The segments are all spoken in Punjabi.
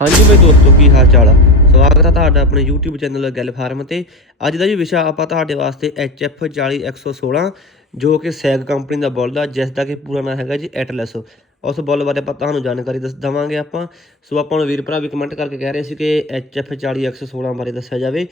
ਹਾਂਜੀ ਬਈ ਦੋਸਤੋ, ਕੀ ਹਾਲ ਚਾਲ ਆ? ਸਵਾਗਤ ਹੈ ਤੁਹਾਡਾ ਆਪਣੇ YouTube ਚੈਨਲ ਗੱਲ ਫਾਰਮ ਤੇ। ਅੱਜ ਦਾ ਜੀ ਵਿਸ਼ਾ ਆਪਾਂ ਤੁਹਾਡੇ ਵਾਸਤੇ HF 40116 ਜੋ ਕਿ ਸੈਗ ਕੰਪਨੀ ਦਾ ਬੁੱਲ ਆ, ਜਿਸ ਦਾ ਕਿ ਪੂਰਾ ਨਾਮ ਹੈਗਾ ਜੀ ਐਟਲਸ ਉਸ ਬੁੱਲ ਬਾਰੇ ਆਪਾਂ ਤੁਹਾਨੂੰ ਜਾਣਕਾਰੀ ਦੱਸ ਦਵਾਂਗੇ ਆਪਾਂ। ਸੋ ਆਪਾਂ ਨੂੰ ਵੀਰ ਭਰਾ ਵੀ ਕਮੈਂਟ ਕਰਕੇ ਕਹਿ ਰਹੇ ਸੀ ਕਿ HF 40116 ਬਾਰੇ ਦੱਸਿਆ ਜਾਵੇ।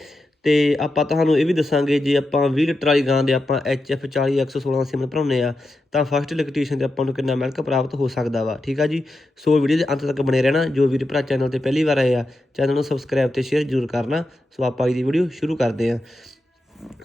ਤੇ ਆਪਾਂ ਤੁਹਾਨੂੰ ਇਹ ਵੀ ਦੱਸਾਂਗੇ, ਜੇ ਆਪਾਂ 20 ਲੀਟਰ ਵਾਲੀ ਗਾਂ ਦੇ ਆਪਾਂ HF 40116 ਸਿਮਨ ਭਰਾਉਂਦੇ ਆ, ਤਾਂ ਫਸਟ ਇਲੈਕਟ੍ਰੀਸ਼ੀਅਨ ਤੇ ਆਪਾਂ ਨੂੰ ਕਿੰਨਾ ਮਿਲਕ ਪ੍ਰਾਪਤ ਹੋ ਸਕਦਾ ਵਾ, ਠੀਕ ਆ ਜੀ? ਸੋ ਵੀਡੀਓ ਦੇ ਅੰਤ ਤੱਕ ਬਣੇ ਰਹਿਣਾ, ਜੋ ਵੀਰ ਭਰਾ ਚੈਨਲ ਤੇ ਪਹਿਲੀ ਵਾਰ ਆਏ ਆ, ਚੈਨਲ ਨੂੰ ਸਬਸਕ੍ਰਾਈਬ ਤੇ ਸ਼ੇਅਰ ਜ਼ਰੂਰ ਕਰਨਾ। ਸੋ ਆਪਾਂ ਅੱਜ ਦੀ ਵੀਡੀਓ ਸ਼ੁਰੂ ਕਰਦੇ ਆ।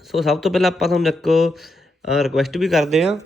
ਸੋ ਸਭ ਤੋਂ ਪਹਿਲਾਂ ਆਪਾਂ ਤੁਹਾਨੂੰ ਇੱਕ ਰਿਕੁਐਸਟ ਵੀ ਕਰਦੇ ਆ।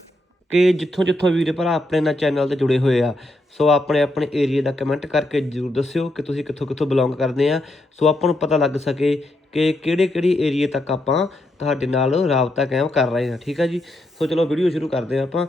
ਕਿ ਜਿੱਥੋਂ ਜਿੱਥੋਂ ਵੀਰ ਭਰਾ ਆਪਣੇ ਨਾਲ ਚੈਨਲ ਤੇ ਜੁੜੇ ਹੋਏ ਆ, ਸੋ ਆਪਣੇ ਆਪਣੇ ਏਰੀਆ ਦਾ ਕਮੈਂਟ ਕਰਕੇ ਜਰੂਰ ਦੱਸਿਓ ਕਿ ਤੁਸੀਂ ਕਿੱਥੋਂ ਕਿੱਥੋਂ ਬਿਲੋਂਗ ਕਰਦੇ ਆ, ਸੋ ਆਪਾਂ ਨੂੰ ਪਤਾ ਲੱਗ ਸਕੇ ਕਿ ਕਿਹੜੇ ਕਿਹੜੀ ਏਰੀਆ ਤੱਕ ਆਪਾਂ ਤੁਹਾਡੇ ਨਾਲ ਰਾਬਤਾ ਕਾਇਮ ਕਰ ਰਹੇ ਹਾਂ ਠੀਕ ਆ ਜੀ? ਸੋ ਚਲੋ ਵੀਡੀਓ ਸ਼ੁਰੂ ਕਰਦੇ ਆ ਆਪਾਂ।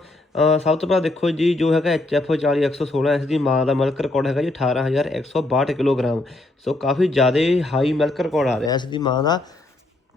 ਸਭ ਤੋਂ ਪਹਿਲਾਂ ਦੇਖੋ ਜੀ, ਜੋ ਹੈਗਾ HF 40116 ਇਸ ਦੀ ਮਾਂ ਦਾ ਮਿਲਕ ਰਿਕਾਰਡ ਹੈਗਾ ਜੀ 18162 ਕਿਲੋਗ੍ਰਾਮ। ਸੋ ਕਾਫੀ ਜ਼ਿਆਦਾ ਹਾਈ ਮਿਲਕ ਰਿਕਾਰਡ ਆ ਰਿਹਾ ਇਸ ਦੀ ਮਾਂ ਦਾ।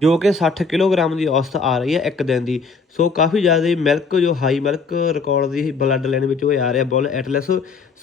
ਜੋ ਕਿ 60 ਕਿਲੋਗ੍ਰਾਮ ਦੀ ਔਸਤ ਆ ਰਹੀ ਹੈ ਇੱਕ ਦਿਨ ਦੀ। ਸੋ ਕਾਫੀ ਜ਼ਿਆਦਾ ਮਿਲਕ ਜੋ ਹਾਈ ਮਿਲਕ ਰਿਕਾਰਡ ਦੀ ਬਲੱਡ ਲਾਈਨ ਵਿੱਚ ਉਹ ਆ ਰਿਹਾ ਬੁੱਲ ਐਟਲਸ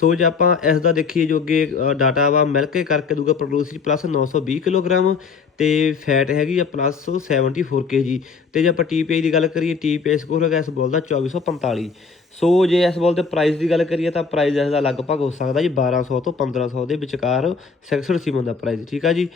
ਸੋ ਜੇ ਆਪਾਂ ਇਸ ਦਾ ਦੇਖੀਏ ਜੋ ਅੱਗੇ ਡਾਟਾ ਵਾ ਮਿਲਕੇ ਕਰਕੇ ਦੂਗਾ ਪ੍ਰੋਡਿਊਸ ਪਲੱਸ 920 ਕਿਲੋਗ੍ਰਾਮ ਤੇ ਫੈਟ ਹੈਗੀ ਆ ਪਲੱਸ 74 ਕੇਜੀ ਤੇ ਜੇ ਆਪਾਂ ਟੀਪੀਆਈ ਦੀ ਗੱਲ ਕਰੀਏ ਟੀਪੀਆਈ ਸਕੋਰ ਹੈਗਾ ਇਸ ਬੋਲ ਦਾ 2445 ਸੋ ਜੇ ਇਸ ਬੋਲ ਦੇ ਪ੍ਰਾਈਸ ਦੀ ਗੱਲ ਕਰੀਏ ਤਾਂ ਪ੍ਰਾਈਸ ਇਸ ਦਾ ਲਗਭਗ ਹੋ ਸਕਦਾ ਜੀ 1200 ਤੋਂ 1500 ਦੇ ਵਿਚਕਾਰ ਸੈਕਸਰ ਸੀਮਨ ਦਾ ਪ੍ਰਾਈਸ ਠੀਕ ਆ ਜੀ?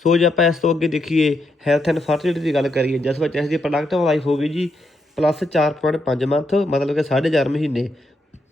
ਸੋ ਜੇ ਆਪਾਂ ਇਸ ਤੋਂ ਅੱਗੇ ਦੇਖੀਏ ਹੈਲਥ ਐਂਡ ਫਰਟੀਲਿਟੀ ਦੀ ਗੱਲ ਕਰੀਏ, ਜਿਸ ਵਿੱਚ ਇਸ ਦੀ ਪ੍ਰੋਡਕਟਿਵ ਲਾਈਫ ਗਈ ਜੀ ਪਲੱਸ 4.5 ਮੰਥ ਮਤਲਬ ਕਿ 4.5 ਮਹੀਨੇ।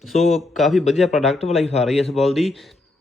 ਸੋ ਕਾਫੀ ਵਧੀਆ ਪ੍ਰੋਡਕਟਿਵ ਲਾਈਫ ਆ ਰਹੀ ਹੈ ਇਸ ਬਾਲ ਦੀ।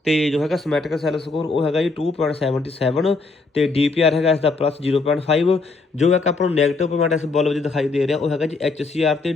ਤੇ ਜੋ ਹੈਗਾ ਸਮੈਟਿਕ ਸੈਲ ਸਕੋਰ ਉਹ ਹੈਗਾ ਜੀ 2.77 ਤੇ ਡੀਪੀਆਰ ਹੈਗਾ ਇਸ ਦਾ ਪਲੱਸ 0.5 ਜੋ ਹੈਗਾ ਆਪਾਂ ਨੂੰ 네ਗੇਟਿਵ ਪੁਆਇੰਟ ਇਸ ਬਾਲ ਵਿੱਚ ਦਿਖਾਈ ਦੇ ਰਿਹਾ, ਉਹ ਹੈਗਾ ਜੀ HCR ਤੇ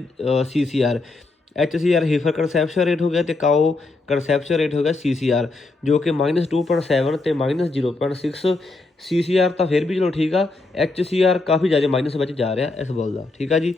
CCR HCR heifer conception rate ਹੋ ਗਿਆ ਤੇ ਕਾਓ ਕੰਸੈਪਸ਼ਨ ਰੇਟ ਹੋ ਗਿਆ CCR ਜੋ ਕਿ -2.7 ਤੇ -0.6 CCR ਤਾਂ ਫਿਰ ਵੀ ਚਲੋ ਠੀਕ ਆ HCR ਕਾਫੀ ਜ਼ਿਆਦਾ ਮਾਈਨਸ ਵਿੱਚ ਜਾ ਰਿਹਾ ਇਸ ਬੋਲ ਦਾ, ਠੀਕ ਆ ਜੀ।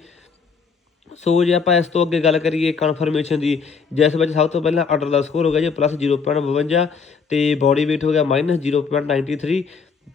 ਸੋ ਜੇ ਆਪਾਂ ਇਸ ਤੋਂ ਅੱਗੇ ਗੱਲ ਕਰੀਏ ਕਨਫਰਮੇਸ਼ਨ ਦੀ, ਜਿਸ ਵਿੱਚ ਸਭ ਤੋਂ ਪਹਿਲਾਂ ਆਰਡਰ ਦਾ ਸਕੋਰ ਹੋ ਗਿਆ ਜੀ ਪਲੱਸ 0.52 ਤੇ ਬਾਡੀ weight ਹੋ ਗਿਆ -0.93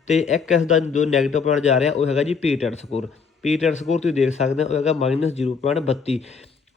ਤੇ ਇੱਕ ਇਸ ਦਾ ਜੋ 네ਗੇਟਿਵ ਪੁਆਇੰਟ ਜਾ ਰਿਹਾ ਉਹ ਹੈਗਾ ਜੀ ਪੀਟਰ ਸਕੋਰ ਪੀਟਰ ਸਕੋਰ ਤੁਸੀਂ ਦੇਖ ਸਕਦੇ ਹੋ, ਉਹ ਹੈਗਾ -0.32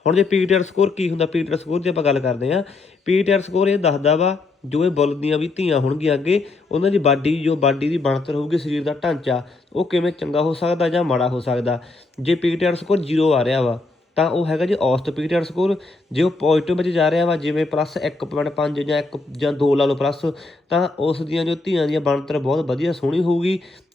ਹੁਣ ਜੇ ਪੀਟਰ ਸਕੋਰ ਕੀ ਹੁੰਦਾ? ਪੀਟਰ ਸਕੋਰ ਦੀ ਆਪਾਂ ਗੱਲ ਕਰਦੇ ਹਾਂ। ਪੀਟਰ ਸਕੋਰ ਇਹ ਦੱਸਦਾ ਵਾ, ਜੋ ਇਹ ਬੁੱਲ ਦੀਆਂ ਵੀ ਧੀਆਂ ਹੋਣਗੀਆਂ ਅੱਗੇ, ਉਹਨਾਂ ਦੀ ਬਾਡੀ, ਜੋ ਬਾਡੀ ਦੀ ਬਣਤਰ ਹੋਊਗੀ ਸਰੀਰ ਦਾ ਢਾਂਚਾ, ਉਹ ਕਿਵੇਂ ਚੰਗਾ ਹੋ ਸਕਦਾ ਜਾਂ ਮਾੜਾ ਹੋ ਸਕਦਾ? ਜੇ ਪੀਟਰ ਸਕੋਰ 0 ਆ ਰਿਹਾ ਵਾ, ਤਾਂ ਉਹ ਹੈਗਾ ਜੀ ਔਸਤ ਪੀਟਰ ਸਕੋਰ ਜੇ ਉਹ ਪੋਜ਼ਿਟਿਵ ਵਿੱਚ ਜਾ ਰਿਹਾ ਵਾ, ਜਿਵੇਂ ਪਲੱਸ 1.5 ਜਾਂ 1 ਜਾਂ 2 ਲਾ ਲਓ ਪਲੱਸ ਤਾਂ ਉਸ ਦੀਆਂ ਜੋ ਧੀਆਂ ਦੀਆਂ ਬਣਤਰ ਬਹੁਤ ਵਧੀਆ ਸੋਹਣੀ ਹੋਊਗੀ।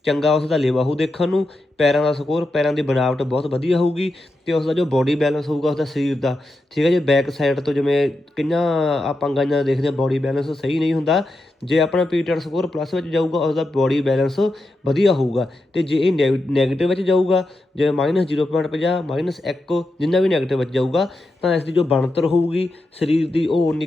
ਚੰਗਾ ਉਸ ਦਾ ਲੇਵਾ ਹੋਊ ਦੇਖਣ ਨੂੰ, ਪੈਰਾਂ ਦਾ ਸਕੋਰ, ਪੈਰਾਂ ਦੀ ਬਣਾਵਟ ਬਹੁਤ ਵਧੀਆ ਹੋਊਗੀ ਤੇ ਉਸ ਦਾ ਜੋ ਬੋਡੀ ਬੈਲੈਂਸ ਹੋਊਗਾ ਉਸ ਦਾ ਸਰੀਰ ਦਾ, ਠੀਕ ਹੈ ਜੀ? ਬੈਕ ਸਾਈਡ ਤੋਂ ਜਿਵੇਂ ਕਿੰਨਾ ਆਪਾਂ ਗਾਈਆਂ ਦੇਖਦੇ ਹਾਂ ਬੋਡੀ ਬੈਲੈਂਸ ਸਹੀ ਨਹੀਂ ਹੁੰਦਾ, ਜੇ ਆਪਣਾ ਪੀਟਰ ਸਕੋਰ ਪਲੱਸ ਵਿੱਚ ਜਾਊਗਾ ਉਸ ਦਾ ਬੋਡੀ ਬੈਲੈਂਸ ਵਧੀਆ ਹੋਊਗਾ ਤੇ ਜੇ ਇਹ ਨੈਗੇਟਿਵ ਵਿੱਚ ਜਾਊਗਾ, ਜੇ -0.50 -1 ਜਿੰਨਾ ਵੀ ਨੈਗੇਟਿਵ ਵਿੱਚ ਜਾਊਗਾ, ਤਾਂ ਇਸ ਦੀ ਜੋ ਬਣਤਰ ਹੋਊਗੀ, ਸਰੀਰ ਦੀ ਉਹ ਉਨੀ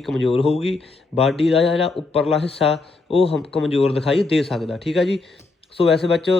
ਕਮਜ਼ੋਰ ਹੋਊਗੀ ਬਾਡੀ ਦਾ ਜਿਹੜਾ ਉੱਪਰਲਾ ਹਿੱਸਾ, ਉਹ ਹਮ- ਕਮਜ਼ੋਰ ਦਿਖਾਈ ਦੇ ਸਕਦਾ, ਠੀਕ ਹੈ ਜੀ? ਸੋ ਇਸ ਵਿੱਚ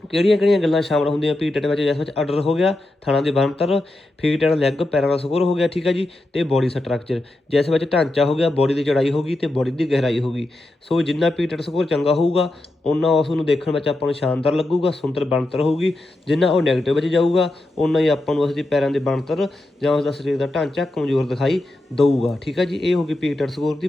ਕਿਹੜੀਆਂ ਕਿਹੜੀਆਂ ਗੱਲਾਂ ਸ਼ਾਮਲ ਹੁੰਦੀਆਂ? ਪੀਟਰ ਵਿੱਚ ਜਿਸ ਵਿੱਚ ਆਰਡਰ ਹੋ ਗਿਆ, ਥਾਣਾ ਦੀ ਬਣਤਰ ਫੀਟ ਐਂਡ ਲੈਗ ਪੈਰਾਂ ਦਾ ਸਕੋਰ ਹੋ ਗਿਆ, ਠੀਕ ਹੈ ਜੀ, ਤੇ ਬੋਡੀ ਸਟਰਕਚਰ ਜਿਸ ਵਿੱਚ ਢਾਂਚਾ ਹੋ ਗਿਆ ਬੋਡੀ ਦੀ ਚੜਾਈ ਹੋ ਗਈ ਤੇ ਬੋਡੀ ਦੀ ਗਹਿਰਾਈ ਹੋਗੀ ਸੋ ਜਿੰਨਾ ਪੀਟਰ ਸਕੋਰ ਚੰਗਾ ਹੋਊਗਾ ਉਹਨਾਂ ਉਸ ਨੂੰ ਦੇਖਣ ਵਿੱਚ ਆਪਾਂ ਨੂੰ ਸ਼ਾਨਦਾਰ ਲੱਗੂਗਾ, ਸੁੰਦਰ ਬਣਤਰ ਹੋਊਗੀ, ਜਿੰਨਾ ਉਹ ਨੈਗੇਟਿਵ ਵਿੱਚ ਜਾਊਗਾ ਉਹਨਾਂ ਹੀ ਆਪਾਂ ਨੂੰ ਉਸ ਦੀ ਪੈਰਾਂ ਦੀ ਬਣਤਰ ਜਾਂ ਉਸ ਦਾ ਸਰੀਰ ਦਾ ਢਾਂਚਾ ਕਮਜ਼ੋਰ ਦਿਖਾਈ ਦਊਗਾ, ਠੀਕ ਹੈ ਜੀ? ਇਹ ਹੋਗੀ ਪੀਟਰ ਸਕੋਰ ਦੀ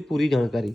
ਪੂਰੀ ਜਾਣਕਾਰੀ।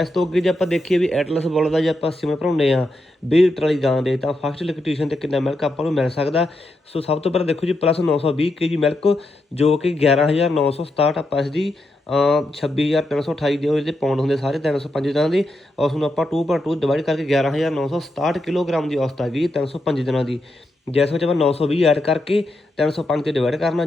ਇਸ ਤੋਂ ਅੱਗੇ ਜੇ ਆਪਾਂ ਦੇਖੀਏ ਵੀ ਐਟਲਸ ਬੋਲ ਦਾ ਜੇ ਆਪਾਂ ਸਿਮਰ ਭਰਾਉਂਦੇ ਆ 20 ਲੀਟਰ ਵਾਲੀ ਗਾਂ ਦੇ, ਤਾਂ ਫਸਟ ਇਲੈਕਟ੍ਰੀਸ਼ੀਅਨ ਤੇ ਕਿੰਨਾ ਮਿਲਕ ਆਪਾਂ ਨੂੰ ਮਿਲ ਸਕਦਾ। ਸੋ ਸਭ ਤੋਂ ਪਹਿਲਾਂ ਦੇਖੋ ਜੀ ਪਲੱਸ 920 ਕੇਜੀ ਮਿਲਕ ਜੋ ਕਿ 11967 ਆਪਾਂ ਇਸ ਦੀ, ਅਹ 26328 ਦੇ ਉਹਦੇ ਪਾਉਂਡ ਹੁੰਦੇ ਸਾਰੇ 305 ਦਿਨਾਂ ਦੇ। ਉਸ ਨੂੰ ਆਪਾਂ 2.2 ਡਿਵਾਈਡ ਕਰਕੇ 11967 ਕਿਲੋਗ੍ਰਾਮ ਦੀ ਔਸਤ ਆ ਗਈ 305 ਦਿਨਾਂ ਦੀ। ਜਿਸ ਵਿੱਚ ਆਪਾਂ 920 ਐਡ ਕਰਕੇ 305 ਤੇ ਡਿਵਾਈਡ ਕਰਨਾ,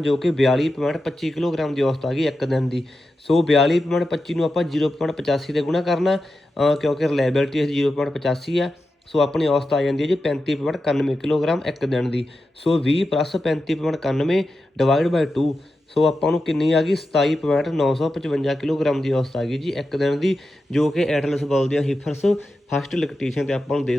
ਜੋ ਕਿ 42.25 ਕਿਲੋਗ੍ਰਾਮ ਦੀ ਔਸਤ ਆ ਗਈ ਇੱਕ ਦਿਨ ਦੀ। ਸੋ 42.25 ਨੂੰ ਆਪਾਂ 0.85 ਦੇ ਗੁਣਾ ਕਰਨਾ, ਅਹ ਕਿਉਂਕਿ ਰਿਲਾਇਬਿਲਟੀ ਇਸ 0.85 ਆ, ਸੋ ਆਪਣੀ ਔਸਤ ਆ ਜਾਂਦੀ ਹੈ ਜੀ 35.91 ਕਿਲੋਗ੍ਰਾਮ ਇੱਕ ਦਿਨ ਦੀ। ਸੋ 20 35.91 ਡਿਵਾਈਡ ਬਾਈ 2 ਸੋ ਆਪਾਂ ਨੂੰ ਕਿੰਨੀ ਆ ਗਈ? 27.955 ਕਿਲੋਗ੍ਰਾਮ ਦੀ ਔਸਤ ਆ ਗਈ ਜੀ। ਇੱਕ ਦਿਨ ਦੀ ਜੋ ਕਿ ਐਟਲਸ ਬਲ ਦੀਆਂ ਹੀਫਰਸ ਫਸਟ ਇਲੈਕਟ੍ਰੀਸ਼ੀਅਨ ਤੇ ਆਪਾਂ ਨੂੰ ਦੇ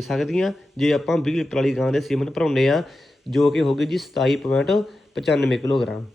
ਸਕਦੀਆਂ। ਜੇ ਆਪਾਂ 20 ਲੀਟਰ ਵਾਲੀ ਗਾਂ ਦੇ ਸੀਮਨ ਭਰਾਉਂਦੇ ਆ, ਜੋ ਕਿ ਹੋ ਗਈ ਜੀ 27.95 ਕਿਲੋਗ੍ਰਾਮ।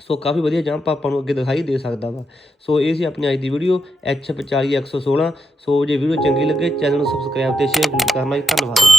ਸੋ ਕਾਫੀ ਵਧੀਆ ਜੰਪ ਆਪਾਂ ਨੂੰ ਅੱਗੇ ਦਿਖਾਈ ਦੇ ਸਕਦਾ ਵਾ। ਸੋ ਇਹ ਸੀ ਆਪਣੀ ਅੱਜ ਦੀ ਵੀਡੀਓ ਐਚ 40116 ਸੋ ਜੇ ਵੀਡੀਓ ਚੰਗੀ ਲੱਗੇ ਚੈਨਲ ਨੂੰ ਸਬਸਕ੍ਰਾਈਬ ਤੇ ਸ਼ੇਅਰ ਜ਼ਰੂਰ ਕਰਨਾ ਜੀ। ਧੰਨਵਾਦ।